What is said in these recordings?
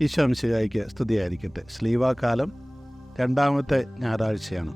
ഈശോംശികായിക്ക് സ്തുതിയായിരിക്കട്ടെ. സ്ലീവാകാലം രണ്ടാമത്തെ ഞായറാഴ്ചയാണ്.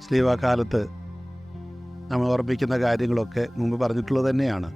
സ്ലീവാകാലത്ത് നമ്മൾ ഓർമ്മിക്കുന്ന കാര്യങ്ങളൊക്കെ മുമ്പ് പറഞ്ഞിട്ടുള്ളത് തന്നെയാണ്.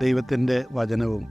ദൈവത്തിന്റെ വചനവും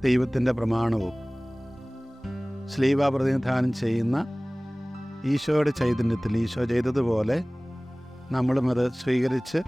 ദൈവത്തിന്റെ പ്രമാണവും സ്ലീവ പ്രതിനിധാനം ചെയ്യുന്ന ഈശോയുടെ ചൈതന്യത്തിൽ ഈശോ ചെയ്തതുപോലെ നമ്മളും അത് സ്വീകരിച്ച്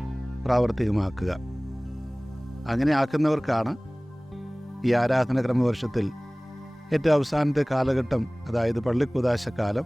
പ്രാവർത്തികമാക്കുക. അങ്ങനെ ആക്കുന്നവർക്കാണ് ഈ ആരാധന ക്രമവർഷത്തിൽ ഏറ്റവും അവസാനത്തെ കാലഘട്ടം അതായത് പള്ളിക്കുദാശക്കാലം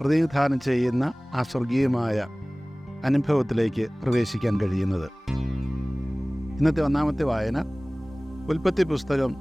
പ്രതിനിധാനം ചെയ്യുന്ന ആ സ്വർഗീയമായ അനുഭവത്തിലേക്ക് പ്രവേശിക്കാൻ കഴിയുന്നത്. ഇന്നത്തെ ഒന്നാമത്തെ വായന ഉൽപ്പത്തി പുസ്തകം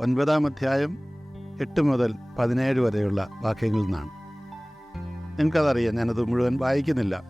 ഒൻപതാം അധ്യായം എട്ട് മുതൽ പതിനേഴ് വരെയുള്ള വാക്യങ്ങളിൽ നിന്നാണ്. നിങ്ങൾക്കതറിയാം ഞാനത് മുഴുവൻ വായിക്കുന്നില്ല.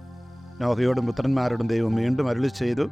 നോഹയോടും പുത്രന്മാരോടും ദൈവം വീണ്ടും അരുളി ചെയ്തു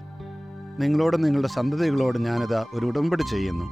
നിങ്ങളോടും നിങ്ങളുടെ സന്തതികളോട് ഞാനിത് ഒരു ഉടമ്പടി ചെയ്യുന്നു.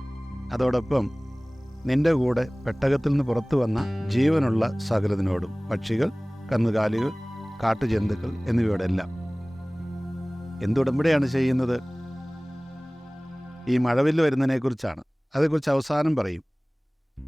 അതോടൊപ്പം നിന്റെ കൂടെ പെട്ടകത്തിൽ നിന്ന് പുറത്തു വന്ന ജീവനുള്ള സകലതിനോടും പക്ഷികൾ കന്നുകാലികൾ കാട്ടുജന്തുക്കൾ എന്നിവയോടെല്ലാം എന്തുടമ്പടിയാണ് ചെയ്യുന്നത്? ഈ മഴവില്ല് വരുന്നതിനെക്കുറിച്ചാണ്. അതേക്കുറിച്ച് അവസാനം പറയും.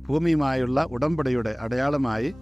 ഭൂമിയുമായുള്ള ഉടമ്പടിയുടെ അടയാളമായി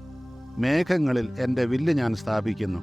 മേഘങ്ങളിൽ എന്റെ വില്ല് ഞാൻ സ്ഥാപിക്കുന്നു.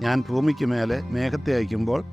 ഞാൻ ഭൂമിക്ക് മേലെ മേഘത്തെ അയക്കുമ്പോൾ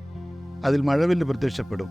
അതിൽ മഴവില്ല് പ്രത്യക്ഷപ്പെടും.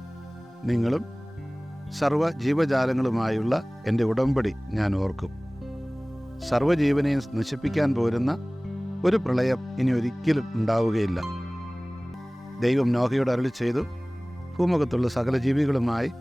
നിങ്ങളും സർവ ജീവജാലങ്ങളുമായുള്ള എന്റെ ഉടമ്പടി ഞാൻ ഓർക്കും. സർവജീവനെയും നശിപ്പിക്കാൻ പോരുന്ന ഒരു പ്രളയം ഇനി ഒരിക്കലും ഉണ്ടാവുകയില്ല. ദൈവം നോഹയോട് അരളി ചെയ്തു ഭൂമുഖത്തുള്ള സകല ജീവികളുമായി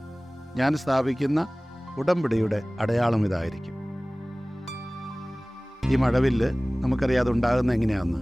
ഞാൻ സ്ഥാപിക്കുന്ന ഉടമ്പടിയുടെ അടയാളം ഇതായിരിക്കും. ഈ മഴവില്ല് നമുക്കറിയാതെ ഉണ്ടാകുന്ന എങ്ങനെയാണെന്ന്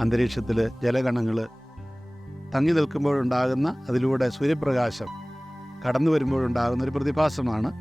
അന്തരീക്ഷത്തിൽ ജലകണങ്ങൾ തങ്ങി നിൽക്കുമ്പോഴുണ്ടാകുന്ന അതിലൂടെ സൂര്യപ്രകാശം കടന്നു വരുമ്പോഴുണ്ടാകുന്ന ഒരു പ്രതിഭാസമാണ്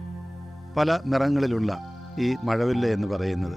പല നിറങ്ങളിലുള്ള ഈ മഴവില്ല് എന്ന് പറയുന്നത്.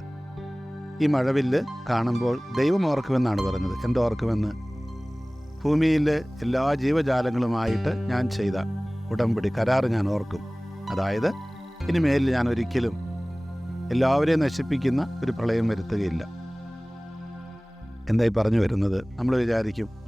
ഈ മഴവില്ല് കാണുമ്പോൾ ദൈവം ഓർക്കുമെന്നാണ് പറഞ്ഞത് എന്തോർക്കുമെന്ന് ഭൂമിയിലെ എല്ലാ ജീവജാലങ്ങളുമായിട്ട് ഞാൻ ചെയ്ത ഉടമ്പടി കരാറ് ഞാൻ ഓർക്കും. അതായത് ഇനി മേലിൽ ഞാൻ ഒരിക്കലും എല്ലാവരെയും നശിപ്പിക്കുന്ന ഒരു പ്രളയം വരുത്തുകയില്ല. എന്തായി പറഞ്ഞു വരുന്നത്? നമ്മൾ വിചാരിക്കും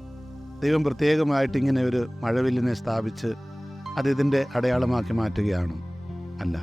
ദൈവം പ്രത്യേകമായിട്ട് ഇങ്ങനെ ഒരു മഴവില്ലിനെ സ്ഥാപിച്ച് അത് ഇതിന്റെ അടയാളമാക്കി മാറ്റുകയാണ് അല്ല.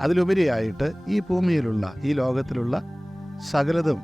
അതിലുപരിയായിട്ട് ഈ ഭൂമിയിലുള്ള ഈ ലോകത്തിലുള്ള സകലതും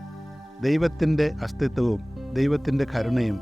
ദൈവത്തിന്റെ അസ്തിത്വവും ദൈവത്തിന്റെ കരുണയും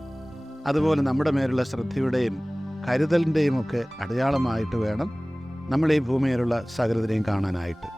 അതുപോലെ നമ്മുടെ മേലുള്ള ശ്രദ്ധയുടെയും കരുതലിന്റെയും ഒക്കെ അടയാളമായിട്ട് വേണം നമ്മൾ ഈ ഭൂമിയിലുള്ള സകലതിനെയും കാണാനായിട്ട്.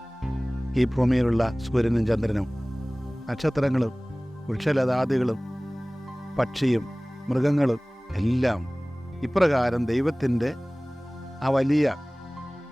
ഈ ഭൂമിയിലുള്ള സൂര്യനും ചന്ദ്രനും നക്ഷത്രങ്ങളും വൃക്ഷലതാദികളും പക്ഷിയും മൃഗങ്ങളും എല്ലാം ഇപ്രകാരം ദൈവത്തിന്റെ ആ വലിയ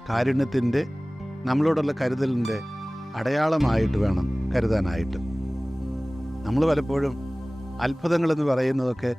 കാരുണ്യത്തിന്റെ നമ്മളോടുള്ള കരുതലിന്റെ അടയാളമായിട്ട് വേണം കരുതാനായിട്ട്. നമ്മൾ പലപ്പോഴും അത്ഭുതങ്ങളെന്ന് പറയുന്നതൊക്കെ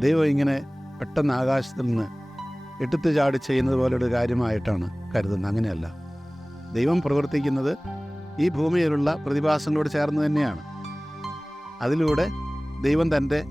ദൈവം ഇങ്ങനെ പെട്ടെന്ന് ആകാശത്തിൽ നിന്ന് എടുത്തു ചാടി ചെയ്യുന്നത് പോലൊരു കാര്യമായിട്ടാണ് കരുതുന്നത്. അങ്ങനെയല്ല. ദൈവം പ്രവർത്തിക്കുന്നത് ഈ ഭൂമിയിലുള്ള പ്രതിഭാസങ്ങളോട് ചേർന്ന് തന്നെയാണ്. അതിലൂടെ ദൈവം തന്റെ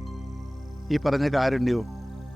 ഈ പറഞ്ഞ കാരുണ്യവും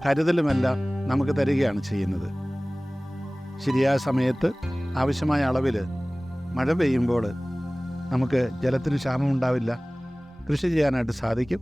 കരുതലുമെല്ലാം നമുക്ക് തരികയാണ് ചെയ്യുന്നത്. ശരിയായ സമയത്ത് ആവശ്യമായ അളവിൽ മഴ പെയ്യുമ്പോൾ നമുക്ക് ജലത്തിന് ക്ഷാമം ഉണ്ടാവില്ല. കൃഷി ചെയ്യാനായിട്ട് സാധിക്കും.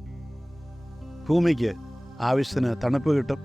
ഭൂമിക്ക് ആവശ്യത്തിന് തണുപ്പ് കിട്ടും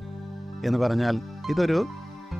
എന്ന് പറഞ്ഞാൽ ഇതൊരു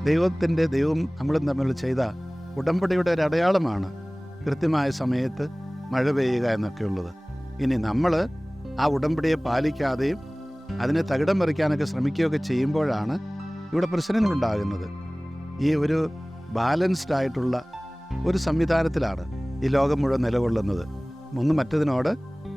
ദൈവത്തിന്റെ ദൈവം നമ്മളും തമ്മിൽ ചെയ്ത ഉടമ്പടിയുടെ ഒരു അടയാളമാണ് കൃത്യമായ സമയത്ത് മഴ പെയ്യുക എന്നൊക്കെയുള്ളത്. ഇനി നമ്മൾ ആ ഉടമ്പടിയെ പാലിക്കാതെയും അതിനെ തകിടം മറിക്കാനൊക്കെ ശ്രമിക്കുകയൊക്കെ ചെയ്യുമ്പോഴാണ് ഇവിടെ പ്രശ്നങ്ങളുണ്ടാകുന്നത്. ഈ ഒരു ബാലൻസ്ഡ് ആയിട്ടുള്ള ഒരു സംവിധാനത്തിലാണ് ഈ ലോകം മുഴുവൻ നിലകൊള്ളുന്നത്. ഒന്ന് മറ്റതിനോട്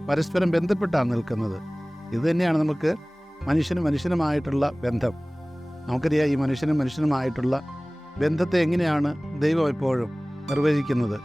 പരസ്പരം ബന്ധപ്പെട്ടാണ് നിൽക്കുന്നത്. ഇത് തന്നെയാണ് നമുക്ക് മനുഷ്യനും മനുഷ്യനുമായിട്ടുള്ള ബന്ധം. നമുക്കറിയാം ഈ മനുഷ്യനും മനുഷ്യനുമായിട്ടുള്ള ബന്ധത്തെ എങ്ങനെയാണ് ദൈവം എപ്പോഴും നിർവചിക്കുന്നത്?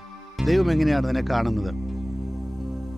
ദൈവം എങ്ങനെയാണ് അതിനെ കാണുന്നത്?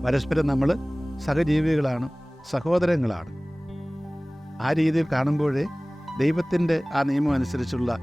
പരസ്പരം നമ്മൾ സഹജീവികളാണ് സഹോദരങ്ങളാണ്. ആ രീതിയിൽ കാണുമ്പോഴേ ദൈവത്തിന്റെ ആ നിയമം അനുസരിച്ചുള്ള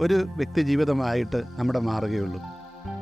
ഒരു വ്യക്തി ജീവിതമായിട്ട് നമ്മുടെ മാറുകയുള്ളൂ.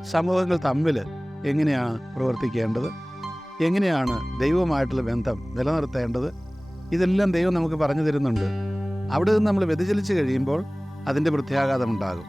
സമൂഹങ്ങൾ തമ്മിൽ എങ്ങനെയാണ് പ്രവർത്തിക്കേണ്ടത്? എങ്ങനെയാണ് ദൈവമായിട്ടുള്ള ബന്ധം നിലനിർത്തേണ്ടത്? ഇതെല്ലാം ദൈവം നമുക്ക് പറഞ്ഞു തരുന്നുണ്ട്. അവിടെ നിന്ന് നമ്മൾ വ്യതിചലിച്ച് കഴിയുമ്പോൾ അതിന്റെ പ്രത്യാഘാതം ഉണ്ടാകും.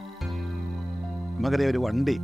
നമുക്കറിയാം ഒരു വണ്ടി.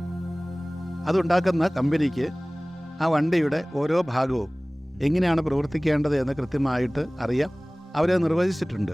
അതുണ്ടാക്കുന്ന കമ്പനിക്ക് ആ വണ്ടിയുടെ ഓരോ ഭാഗവും എങ്ങനെയാണ് പ്രവർത്തിക്കേണ്ടത് എന്ന് കൃത്യമായിട്ട് അറിയാം. അവരെ നിർവചിച്ചിട്ടുണ്ട്.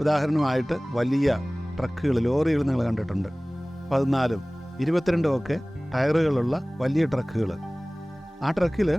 ഉദാഹരണമായിട്ട് വലിയ ട്രക്കുകൾ ലോറികൾ നിങ്ങൾ കണ്ടിട്ടുണ്ട്. പതിനാലും ഇരുപത്തിരണ്ടും ഒക്കെ ടയറുകളുള്ള വലിയ ട്രക്കുകൾ. ആ ട്രക്കിൽ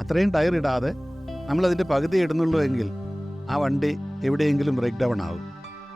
അത്രയും ടയർ ഇടാതെ നമ്മളതിന്റെ പകുതി ഇടുന്നുള്ളൂ എങ്കിൽ ആ വണ്ടി എവിടെയെങ്കിലും ബ്രേക്ക് ഡൗൺ ആവും.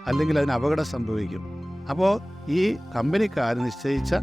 അല്ലെങ്കിൽ അതിന് അപകടം സംഭവിക്കും. അപ്പോൾ ഈ കമ്പനിക്കാർ നിശ്ചയിച്ച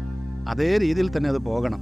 അതേ രീതിയിൽ തന്നെ അത് പോകണം.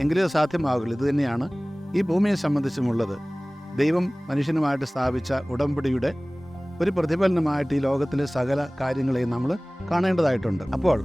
എങ്കിലേ സാധ്യമാകുള്ളൂ ഇത് തന്നെയാണ് ഈ ഭൂമിയെ സംബന്ധിച്ചുമുള്ളത്. ദൈവം മനുഷ്യനുമായിട്ട് സ്ഥാപിച്ച ഉടമ്പടിയുടെ ഒരു പ്രതിഫലനമായിട്ട് ഈ ലോകത്തിലെ സകല കാര്യങ്ങളെയും നമ്മൾ കാണേണ്ടതായിട്ടുണ്ട്. അപ്പോൾ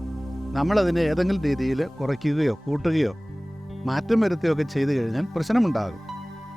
നമ്മളതിനെ ഏതെങ്കിലും രീതിയിൽ കുറയ്ക്കുകയോ കൂട്ടുകയോ മാറ്റം വരുത്തുകയോ ഒക്കെ ചെയ്തു കഴിഞ്ഞാൽ പ്രശ്നമുണ്ടാകും.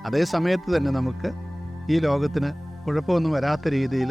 അതേ സമയത്ത് തന്നെ നമുക്ക് ഈ ലോകത്തിന് കുഴപ്പമൊന്നും വരാത്ത രീതിയിൽ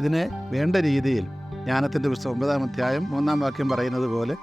ഇതിനെ വേണ്ട രീതിയിൽ ജ്ഞാനത്തിന്റെ പുസ്തകം ഒമ്പതാം അധ്യായം മൂന്നാം വാക്യം പറയുന്നത് പോലെ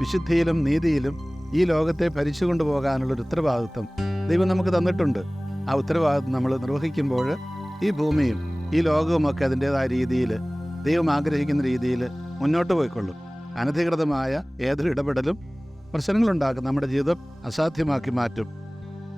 വിശുദ്ധിയിലും നീതിയിലും ഈ ലോകത്തെ ഭരിച്ചു പോകാനുള്ള ഒരു ഉത്തരവാദിത്വം ദൈവം നമുക്ക് തന്നിട്ടുണ്ട്. ആ ഉത്തരവാദിത്വം നമ്മൾ നിർവഹിക്കുമ്പോൾ ഈ ഭൂമിയും ഈ ലോകവുമൊക്കെ അതിന്റേതായ രീതിയിൽ ദൈവം ആഗ്രഹിക്കുന്ന രീതിയിൽ മുന്നോട്ട് പോയിക്കൊള്ളും. അനധികൃതമായ ഏതൊരു ഇടപെടലും പ്രശ്നങ്ങളുണ്ടാക്കും നമ്മുടെ ജീവിതം അസാധ്യമാക്കി മാറ്റും.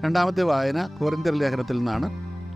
രണ്ടാമത്തെ വായന കൊറിന്ത്യർ ലേഖനത്തിൽ നിന്നാണ്.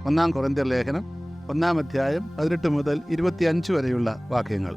ഒന്നാം കൊറിന്ത്യർ ലേഖനം ഒന്നാം അധ്യായം പതിനെട്ട് മുതൽ ഇരുപത്തിയഞ്ച് വരെയുള്ള വാക്യങ്ങൾ.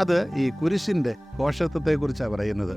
അത് ഈ കുരിശിന്റെ പോഷത്വത്തെക്കുറിച്ചാണ് പറയുന്നത്.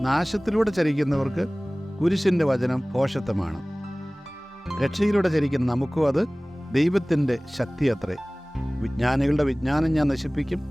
നാശത്തിലൂടെ ചരിക്കുന്നവർക്ക് കുരിശിന്റെ വചനം പോഷത്വമാണ്. രക്ഷയിലൂടെ ചരിക്കുന്ന നമുക്കും അത് ദൈവത്തിന്റെ ശക്തി അത്രേ. വിജ്ഞാനികളുടെ വിജ്ഞാനം ഞാൻ നശിപ്പിക്കും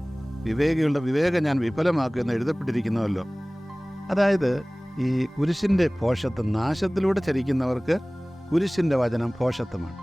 വിവേകികളുടെ വിവേകം ഞാൻ വിഫലമാക്കും എന്ന് എഴുതപ്പെട്ടിരിക്കുന്നുവല്ലോ അതായത് ഈ കുരിശിന്റെ പോഷത്വം നാശത്തിലൂടെ ചരിക്കുന്നവർക്ക് കുരിശിന്റെ വചനം പോഷത്വമാണ്.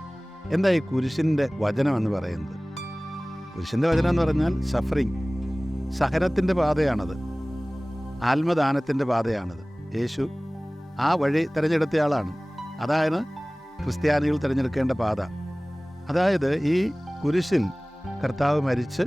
എന്താ ഈ കുരിശിന്റെ വചനം എന്ന് പറയുന്നത്? കുരിശിന്റെ വചനം എന്ന് പറഞ്ഞാൽ സഫറിങ് സഹനത്തിന്റെ പാതയാണത് ആത്മദാനത്തിന്റെ പാതയാണത്. യേശു ആ വഴി തിരഞ്ഞെടുത്തയാളാണ് അതാണ് ക്രിസ്ത്യാനികൾ തിരഞ്ഞെടുക്കേണ്ട പാത. അതായത് ഈ കുരിശിൽ കർത്താവ് മരിച്ച്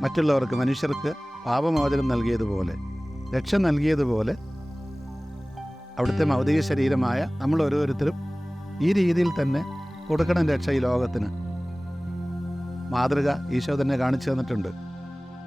മറ്റുള്ളവർക്ക് മനുഷ്യർക്ക് പാപമോചനം നൽകിയതുപോലെ രക്ഷ നൽകിയതുപോലെ അവിടുത്തെ ഭൗതിക ശരീരമായ നമ്മൾ ഓരോരുത്തരും ഈ രീതിയിൽ തന്നെ കൊടുക്കണം രക്ഷ ഈ ലോകത്തിന്. മാതൃക ഈശോ തന്നെ കാണിച്ചു തന്നിട്ടുണ്ട്.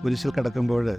കുരിശിൽ കിടക്കുമ്പോൾ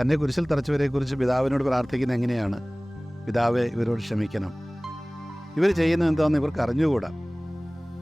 തന്നെ കുരിശിൽ തറച്ചവരെക്കുറിച്ച് പിതാവിനോട് പ്രാർത്ഥിക്കുന്ന എങ്ങനെയാണ്? പിതാവെ ഇവരോട് ക്ഷമിക്കണം. ഇവർ ചെയ്യുന്നത് എന്താണെന്ന് ഇവർക്ക് അറിഞ്ഞുകൂടാ.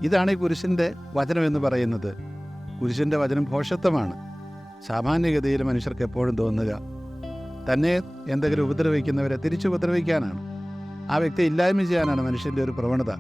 ഇതാണ് ഈ കുരിശിന്റെ വചനം എന്ന് പറയുന്നത്. കുരിശിന്റെ വചനം ഭോഷത്വമാണ്. സാമാന്യഗതിയിൽ മനുഷ്യർക്ക് എപ്പോഴും തോന്നുക തന്നെ എന്തെങ്കിലും ഉപദ്രവിക്കുന്നവരെ തിരിച്ചു ഉപദ്രവിക്കാനാണ്. ആ വ്യക്തി ഇല്ലായ്മ ചെയ്യാനാണ് മനുഷ്യന്റെ ഒരു പ്രവണത.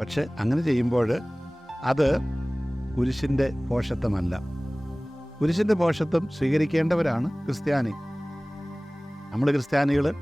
പക്ഷെ അങ്ങനെ ചെയ്യുമ്പോൾ അത് കുരിശിന്റെ പോഷത്വമല്ല കുരിശിന്റെ പോഷത്വം സ്വീകരിക്കേണ്ടവരാണ് ക്രിസ്ത്യാനി. നമ്മൾ ക്രിസ്ത്യാനികൾ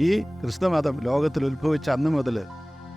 ഈ ക്രിസ്തുമതം ലോകത്തിൽ ഉത്ഭവിച്ച അന്ന് മുതൽ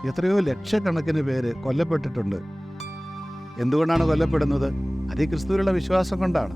എത്രയോ ലക്ഷക്കണക്കിന് പേര് കൊല്ലപ്പെട്ടിട്ടുണ്ട്. എന്തുകൊണ്ടാണ് കൊല്ലപ്പെടുന്നത്? അത് ഈ ക്രിസ്തുവിലുള്ള വിശ്വാസം കൊണ്ടാണ്.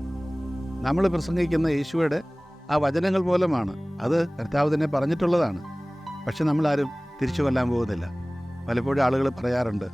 നമ്മൾ പ്രസംഗിക്കുന്ന യേശുവയുടെ ആ വചനങ്ങൾ മൂലമാണ്. അത് കർത്താവ് തന്നെ പറഞ്ഞിട്ടുള്ളതാണ്. പക്ഷെ നമ്മളാരും തിരിച്ചു കൊല്ലാൻ പോകുന്നില്ല. പലപ്പോഴും ആളുകൾ പറയാറുണ്ട്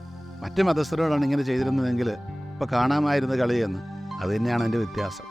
മറ്റ് മതസ്ഥരോടാണ് ഇങ്ങനെ ചെയ്തിരുന്നതെങ്കിൽ ഇപ്പോൾ കാണാമായിരുന്ന കളിയെന്ന് അത് തന്നെയാണ് വ്യത്യാസം.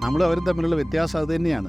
നമ്മൾ അവരും തമ്മിലുള്ള വ്യത്യാസം അത് തന്നെയാണ്.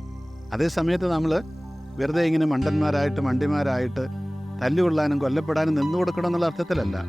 അതേ സമയത്ത് നമ്മൾ വെറുതെ ഇങ്ങനെ മണ്ടന്മാരായിട്ട് മണ്ടിമാരായിട്ട് തല്ലുകൊള്ളാനും കൊല്ലപ്പെടാനും നിന്നു കൊടുക്കണം എന്നുള്ള അർത്ഥത്തിലല്ല.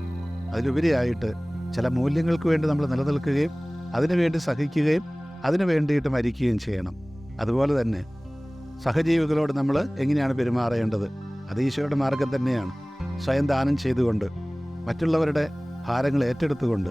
അതിലുപരിയായിട്ട് ചില മൂല്യങ്ങൾക്ക് വേണ്ടി നമ്മൾ നിലനിൽക്കുകയും അതിനുവേണ്ടി സഹിക്കുകയും അതിനു വേണ്ടിയിട്ട് മരിക്കുകയും ചെയ്യണം. അതുപോലെ തന്നെ സഹജീവികളോട് നമ്മൾ എങ്ങനെയാണ് പെരുമാറേണ്ടത്? അത് ഈശോയുടെ മാർഗം തന്നെയാണ്. സ്വയം ദാനം ചെയ്തുകൊണ്ട് മറ്റുള്ളവരുടെ ഭാരങ്ങൾ ഏറ്റെടുത്തുകൊണ്ട്.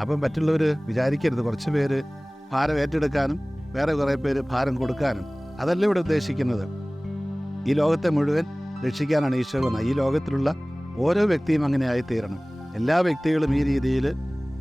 അപ്പം മറ്റുള്ളവർ വിചാരിക്കരുത്. കുറച്ച് പേര് ഭാരം ഏറ്റെടുക്കാനും വേറെ കുറേ പേര് ഭാരം കൊടുക്കാനും. അതല്ല ഇവിടെ ഉദ്ദേശിക്കുന്നത്. ഈ ലോകത്തെ മുഴുവൻ രക്ഷിക്കാനാണ് ഈശോ വന്നത്. ഈ ലോകത്തിലുള്ള ഓരോ വ്യക്തിയും അങ്ങനെ തീരണം എല്ലാ വ്യക്തികളും ഈ രീതിയിൽ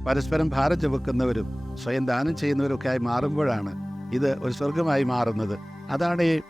പരസ്പരം ഭാരം ചുമക്കുന്നവരും സ്വയം ദാനം ചെയ്യുന്നവരും ഒക്കെ ആയി മാറുമ്പോഴാണ് ഇത് ഒരു സ്വർഗമായി മാറുന്നത്. അതാണ് ഈ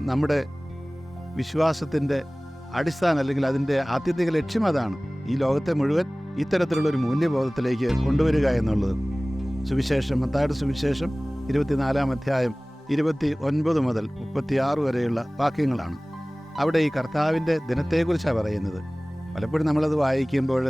നമ്മുടെ വിശ്വാസത്തിന്റെ അടിസ്ഥാനം അല്ലെങ്കിൽ അതിന്റെ ആത്യന്തിക ലക്ഷ്യം അതാണ്. ഈ ലോകത്തെ മുഴുവൻ ഇത്തരത്തിലുള്ള ഒരു മൂല്യബോധത്തിലേക്ക് കൊണ്ടുവരിക എന്നുള്ളത്. സുവിശേഷം മത്തായുടെ സുവിശേഷം ഇരുപത്തിനാലാം അധ്യായം ഇരുപത്തി ഒൻപത് മുതൽ മുപ്പത്തിയാറ് വരെയുള്ള വാക്യങ്ങളാണ്. അവിടെ ഈ കർത്താവിന്റെ ദിനത്തെക്കുറിച്ചാണ് പറയുന്നത്. പലപ്പോഴും നമ്മളത് വായിക്കുമ്പോൾ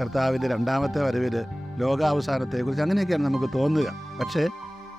കർത്താവിന്റെ രണ്ടാമത്തെ വരവിൽ ലോകാവസാനത്തെക്കുറിച്ച് അങ്ങനെയൊക്കെയാണ് നമുക്ക് തോന്നുക. പക്ഷേ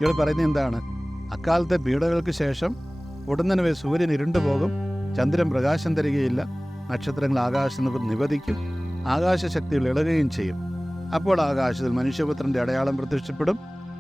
ഇവിടെ പറയുന്നത് എന്താണ്? അക്കാലത്തെ പീഡകൾക്ക് ശേഷം ഉടനെ സൂര്യൻ ഇരുണ്ടു പോകും ചന്ദ്രൻ പ്രകാശം തരികയില്ല നക്ഷത്രങ്ങൾ ആകാശം നിവധിക്കും ആകാശശക്തികൾ ഇളകുകയും ചെയ്യും. അപ്പോൾ ആകാശത്തിൽ മനുഷ്യപുത്രന്റെ അടയാളം പ്രത്യക്ഷപ്പെടും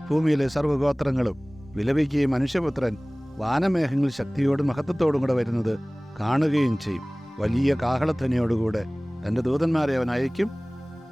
ഭൂമിയിലെ സർവഗോത്രങ്ങളും വിലപിക്കുകയും മനുഷ്യപുത്രൻ വാനമേഘങ്ങൾ ശക്തിയോടും മഹത്വത്തോടും കൂടെ വരുന്നത് കാണുകയും ചെയ്യും. വലിയ കാഹളധ്വനിയോടുകൂടെ തന്റെ ദൂതന്മാരെ അവൻ അയക്കും.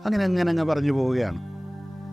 അങ്ങനെ അങ്ങനെ അങ്ങ് പറഞ്ഞു പോവുകയാണ്.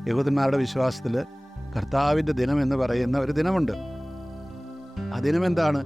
യഹൂദന്മാരുടെ വിശ്വാസത്തിൽ കർത്താവിന്റെ ദിനം എന്ന് പറയുന്ന ഒരു ദിനമുണ്ട്. ആ ദിനം എന്താണ്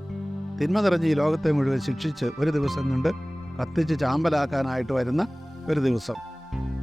തിന്മ നിറഞ്ഞ് ഈ ലോകത്തെ മുഴുവൻ ശിക്ഷിച്ച് ഒരു ദിവസം കൊണ്ട് കത്തിച്ച് ചാമ്പലാക്കാനായിട്ട് വരുന്ന ഒരു ദിവസം.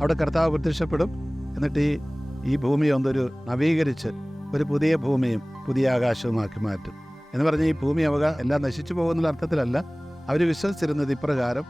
അവിടെ കർത്താവ് പ്രത്യക്ഷപ്പെടും. എന്നിട്ട് ഈ ഈ ഭൂമി ഒന്നൊരു നവീകരിച്ച് ഒരു പുതിയ ഭൂമിയും പുതിയ ആകാശവുമാക്കി മാറ്റും. എന്ന് പറഞ്ഞാൽ ഈ ഭൂമി അവക എല്ലാം നശിച്ചു പോകുന്ന അർത്ഥത്തിലല്ല. അവർ വിശ്വസിച്ചിരുന്നത് ഇപ്രകാരം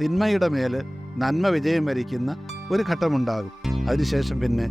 തിന്മയുടെ മേൽ നന്മ വിജയം വരിക്കുന്ന ഒരു ഘട്ടമുണ്ടാകും. അതിനുശേഷം പിന്നെ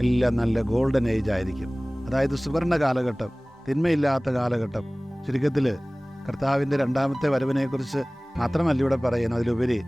എല്ലാം നല്ല ഗോൾഡൻ ഏജ് ആയിരിക്കും. അതായത് സുവർണ കാലഘട്ടം തിന്മയില്ലാത്ത കാലഘട്ടം. ചുരുക്കത്തിൽ കർത്താവിന്റെ രണ്ടാമത്തെ വരവിനെക്കുറിച്ച് മാത്രമല്ല ഇവിടെ പറയുന്നത്. അതിലുപരി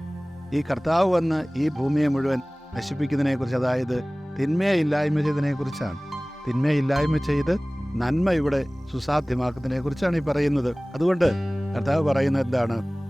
ഈ കർത്താവ് വന്ന് ഈ ഭൂമിയെ മുഴുവൻ നശിപ്പിക്കുന്നതിനെക്കുറിച്ച് അതായത് തിന്മയെ ഇല്ലായ്മ ചെയ്തതിനെക്കുറിച്ചാണ്. തിന്മയെ ഇല്ലായ്മ ചെയ്ത് നന്മ ഇവിടെ സുസാധ്യമാക്കുന്നതിനെ കുറിച്ചാണ് ഈ പറയുന്നത്. അതുകൊണ്ട് കർത്താവ് പറയുന്നത് എന്താണ്?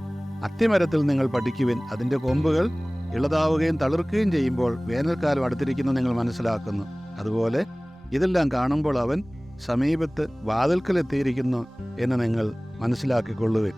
അത്തിമരത്തിൽ നിങ്ങൾ പഠിക്കുവിൻ അതിന്റെ കൊമ്പുകൾ ഇളതാവുകയും തളിർക്കുകയും ചെയ്യുമ്പോൾ വേനൽക്കാലം അടുത്തിരിക്കുന്നു നിങ്ങൾ മനസ്സിലാക്കുന്നു. അതുപോലെ ഇതെല്ലാം കാണുമ്പോൾ അവൻ സമീപത്ത് വാതിൽക്കലെത്തിയിരിക്കുന്നു എന്ന് നിങ്ങൾ മനസ്സിലാക്കിക്കൊള്ളുവിൻ.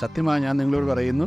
സത്യമായി ഞാൻ നിങ്ങളോട് പറയുന്നു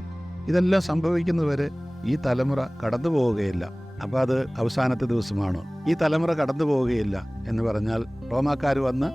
ഇതെല്ലാം സംഭവിക്കുന്നതുവരെ ഈ തലമുറ കടന്നു പോവുകയില്ല അപ്പോൾ അത് അവസാനത്തെ ദിവസമാണ്. ഈ തലമുറ കടന്നു പോവുകയില്ല എന്ന് പറഞ്ഞാൽ റോമാക്കാർ വന്ന്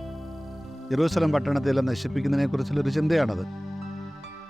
ജെറൂസലം പട്ടണത്തെല്ലാം നശിപ്പിക്കുന്നതിനെക്കുറിച്ചുള്ളൊരു ചിന്തയാണത്.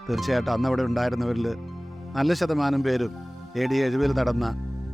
തീർച്ചയായിട്ടും അന്ന് അവിടെ ഉണ്ടായിരുന്നവരിൽ നല്ല ശതമാനം പേരും എ ഡി എഴുപതിൽ നടന്ന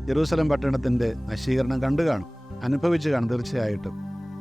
ജെറൂസലം പട്ടണത്തിന്റെ നശീകരണം കണ്ടു കാണും അനുഭവിച്ചു കാണും തീർച്ചയായിട്ടും.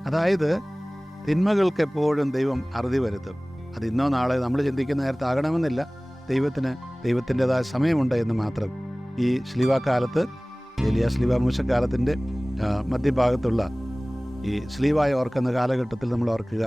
അതായത് തിന്മകൾക്ക് എപ്പോഴും ദൈവം അറുതി വരുത്തും. അത് ഇന്നോ നാളെ നമ്മൾ ചിന്തിക്കുന്ന നേരത്തെ ആകണമെന്നില്ല ദൈവത്തിന് ദൈവത്തിന്റെതായ സമയമുണ്ട് എന്ന് മാത്രം ഈ ശ്ലീവാക്കാലത്ത് കാലത്ത് ഏലിയ ശ്ലീവ മൂശക്കാലത്തിന്റെ മധ്യഭാഗത്തുള്ള ഈ സ്ലീവായി ഓർക്കുന്ന കാലഘട്ടത്തിൽ നമ്മൾ ഓർക്കുക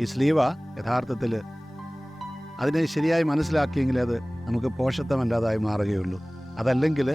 ഈ സ്ലീവ യഥാർത്ഥത്തിൽ അതിനെ ശരിയായി മനസ്സിലാക്കിയെങ്കിൽ അത് നമുക്ക് പോഷത്വമല്ലാതായി മാറുകയുള്ളൂ. അതല്ലെങ്കിൽ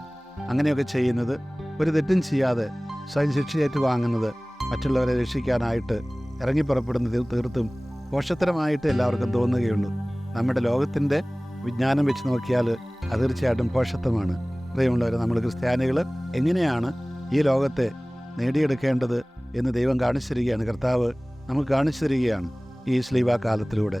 അങ്ങനെയൊക്കെ ചെയ്യുന്നത് ഒരു തെറ്റും ചെയ്യാതെ സ്വയം ശിക്ഷയേറ്റ് വാങ്ങുന്നത് മറ്റുള്ളവരെ രക്ഷിക്കാനായിട്ട് ഇറങ്ങിപ്പുറപ്പെടുന്നത് തീർത്തും പോഷത്തരമായിട്ട് എല്ലാവർക്കും തോന്നുകയുള്ളൂ. നമ്മുടെ ലോകത്തിന്റെ വിജ്ഞാനം വെച്ച് നോക്കിയാൽ അത് തീർച്ചയായിട്ടും പോഷത്വമാണ്. പ്രിയമുള്ളവർ നമ്മൾ ക്രിസ്ത്യാനികൾ എങ്ങനെയാണ് ഈ ലോകത്തെ നേടിയെടുക്കേണ്ടത് എന്ന് ദൈവം കാണിച്ചു തരികയാണ് കർത്താവ് നമുക്ക് കാണിച്ചു തരികയാണ് ഈ സ്ലീവ കാലത്തിലൂടെ.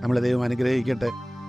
നമ്മളെ ദൈവം അനുഗ്രഹിക്കട്ടെ.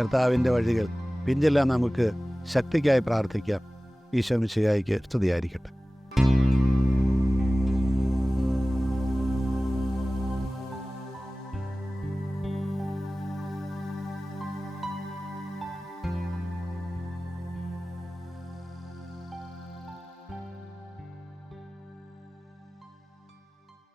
കർത്താവിന്റെ വഴികൾ പിഞ്ചെല്ലാം നമുക്ക് ശക്തിക്കായി പ്രാർത്ഥിക്കാം. ഈശോ മിശിഹായിക്ക് സ്തുതിയായിരിക്കട്ടെ.